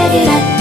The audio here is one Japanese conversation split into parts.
ラリラ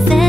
せ